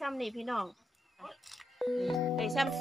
ซ้ำนี่พี่น้องนี่ได้ซ้ำ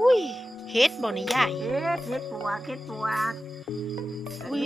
อุ้ยเฮ็ดบ่นี่ยายเฮ็ดเฮ็ดปวกเฮ็ดปวกอุ้ย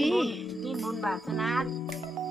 นี่บุญบาสนา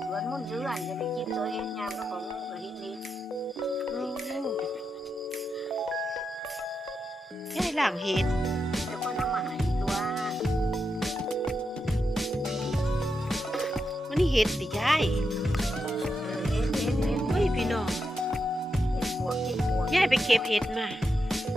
สวนมุ่นเรือนจะได้กินตัวเองยามแล้วของงูกับหินนี้ยายล่างเฮ็ดแล้วก็นำมาให้ตัววันนี้เฮ็ดติยาย พี่น้องเฮ็ดปวกเฮ็ดปวกยายไปเก็บเห็ดมา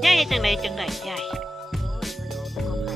ยายเฮ็ดจังไดจังไดยายโอ้ยมันออกไปเอาไข่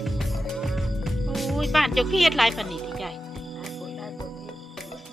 โอ้ยบ้านเจ้าคือเฮ็ดหลายปานนี้ติยายได้ผลได้ผลนี่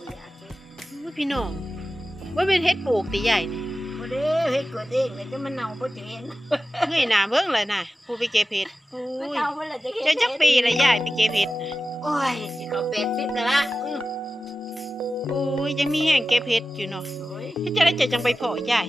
บ่อยากเฮ็ดโอ้ยพี่น้องว่าเป็นเฮ็ดปลูกติยายนี่บ่ได้เฮ็ดเกิดเองเลยจะมันเน่าบ่จะเห็นเงยหน้าเบิ่งเลยน่ะผู้ไปเก็บเห็ดโอ้มันยเน่าบ่ล่ะจะเห็นเจ้าจักปีละยายไปเก็บเห็ดน่ะโอ้ยสิเขาเป็ดสิบแล้วละอื้อโอ้ยยังมีแห้งเก็บเห็ดอยู่เนาะ โอ้ยเฮ็ดจะได้จะจังไปพาะยาย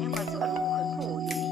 ยังว่าสวนหมูขึ้นผู้อยู่นี่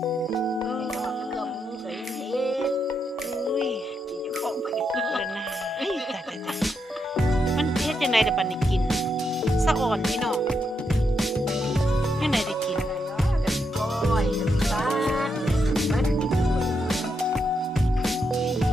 โอ้ยังว่เกือบหมูก็ยังเฮ็ดยสิจะของไปเดินน้าเฮ้ยตายตายตายมันเฮ็ดจังไดล่ปานนี้กิน สะอ่อนพี่น้องจังไดได้กินก้อยจะมีบ้านมันมีอยู่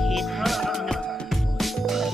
เห็ดพี่น้องเคย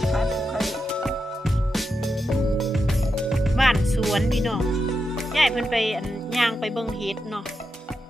บ้านสวนพี่น้องายเพิ่นไปอันย่างไปเบิ่งเห็ดเนาะ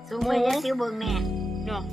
สูงไปยังซิวเบิ่งแน่เนาะ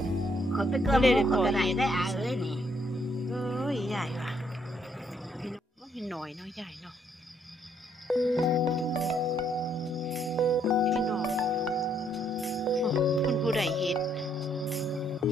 ขอยไปเกือบหมูขอยก็ได้ได้อาเอ้ยนี่เอ้ยยายว่ะพี่น้องว่าเห็นหน่อยเนาะยายเนาะพี่น้องโอ้คุณผู้ใดเห็ด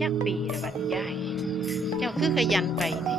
จักปีแล้วบัดนี้ยายเจ้าคือขยันไปนี่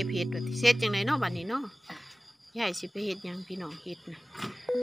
กูไปเก็บเห็ดว่าติเสร็จจังไดเนาะบัดนี้เนาะยายสิไปเฮ็ดหยังพี่น้องเฮ็ดนะ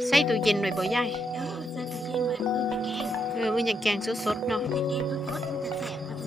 ใส่ตู้เย็นไว้บ่ยายเออจะกินไว้เพื่อจะแกงเออมันยังแกงสดๆเนาะจะกินทุกคนจะแสบมัน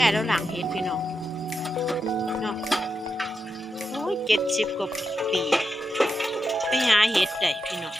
ยายแล้วหลังเฮ็ดพี่น้องเนาะโอ้ยเจ็ดสิบกว่าปีไปหาเห็ดได้พี่น้อง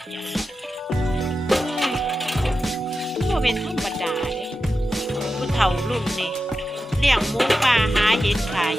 ก็เป็นธรรมดาเด้ผู้เฒ่ารุ่นนี่เลี้ยงหมูปลาหาเห็ดขาย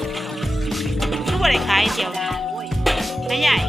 ทุกวันได้ขายเดียวนะโอ้ยนะยาย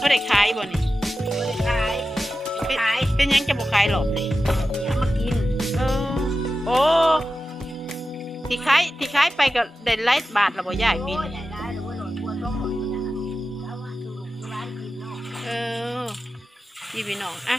ก็ได้ขายบ่นี่ไม่ได้ขายเป็นขายเป็นยังจะบ่ขายหรอกนี่มากินเออโอ้ที่ขายที่ขายไปก็ได้ไล่บาทละบ่ยายปีโอ้ยนี้ได้ได้หรือว่บินเออพี่พี่น้องอะ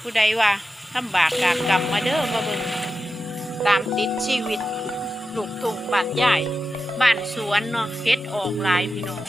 ผู้ใดว่าลำบากกากกรรมมาเด้อมาเบิ่งตามติดชีวิต ลูกทุ่งบ้านยายบ้านสวนเนาะเฮ็ดออกลายพี่น้อง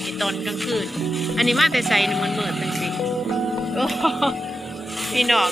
ในตอนกลางคืน อันนี้มาแต่ใส่มันเหมือนเป็นสิพี่น้อง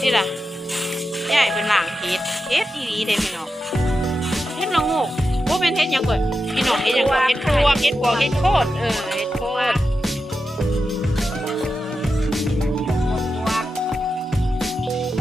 นี่ล่ะยายเป็นหลางเฮ็ดเฮ็ดอีหลีเด้พี่น้องเฮ็ดละงกว่าเป็นเฮ็ดยังก่อนพี่น้องเฮ็ดยังก่อนเฮ็ดพวเฮ็ดพวงเฮ็ดโคตรเออเฮ็ดโคตรบัว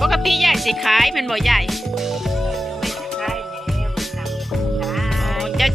ปกติยายสิขายเป็นบ่ยาย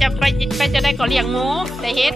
จะไปไปจะได้ก็เลี้ยงหมูได้เฮ็ด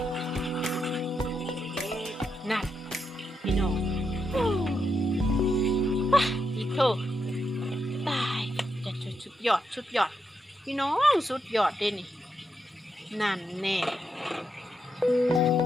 นั่นพี่น้องว้าอีโถตายจะจะสุดยอดสุดยอด พี่น้องสุดยอดเด้นี่นั่นแน่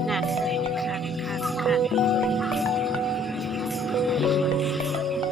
นั่นแน่คักคักคัก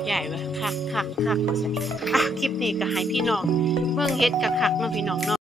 ใหญ่เวะคักคักคักอะคลิปนี้ก็ให้พี่น้องเบิ่งเฮ็ดคักคักๆเนาพี่น้องเนาะ